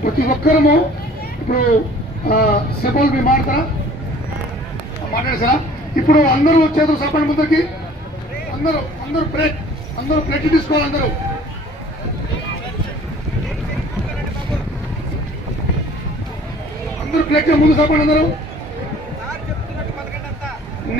ప్రతి ఒక్కరము ఇప్పుడు సెబోల్ మీరు మాడతారా మాట్లాడేసారా ఇప్పుడు అందరూ వచ్చేది సపండి ముందరికి. అందరూ అందరూ బ్రేక్ అందరూ ప్లేట్ తీసుకోవాలి అందరూ. అందరూ ప్లేట్ ముందు చెప్పండి అందరూ.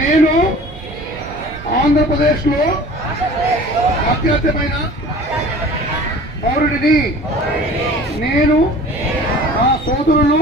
నేను ఆంధ్రప్రదేశ్లో అత్యధికమైన పౌరుడిని నేను నా సోదరులు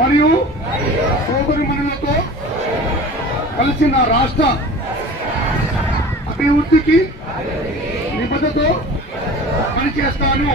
మరియు సోదరిమణులతో కలిసి నా రాష్ట్ర అభివృద్ధికి నిబద్ధతో పనిచేస్తాను.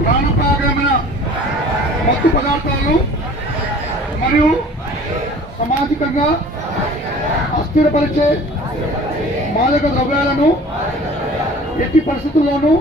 ప్రాణప్రాయమైన మత్తు పదార్థాలు మరియు సామాజికంగా అస్థిరపరిచే మాదక ద్రవ్యాలను ఎట్టి పరిస్థితుల్లోనూ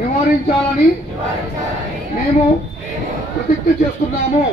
నివారించాలని మేము ప్రతిజ్ఞ చేస్తున్నాము.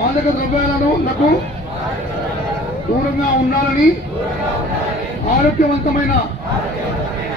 మాదక ద్రవ్యాలను నాకు దూరంగా ఉండాలని ఆరోగ్యవంతమైన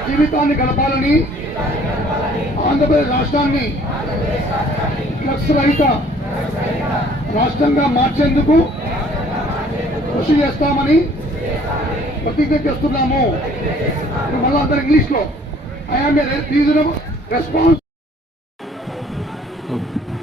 జీవితాన్ని గడపాలని ఆంధ్రప్రదేశ్ రాష్ట్రాన్ని డ్రగ్స్ రహిత రాష్ట్రంగా మార్చేందుకు కృషి చేస్తామని ప్రతిజ్ఞ చేస్తున్నాము మళ్ళీ అందరు ఇంగ్లీష్లో I I'm reasonable response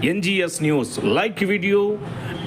NGS news like video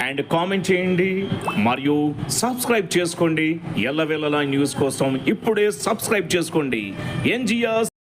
and comment చేయండి మరియు సబ్స్క్రైబ్ చేసుకోండి ఎల్లవేళలా న్యూస్ కోసం ఇప్పుడే సబ్స్క్రైబ్ చేసుకోండి ఎన్జిఎస్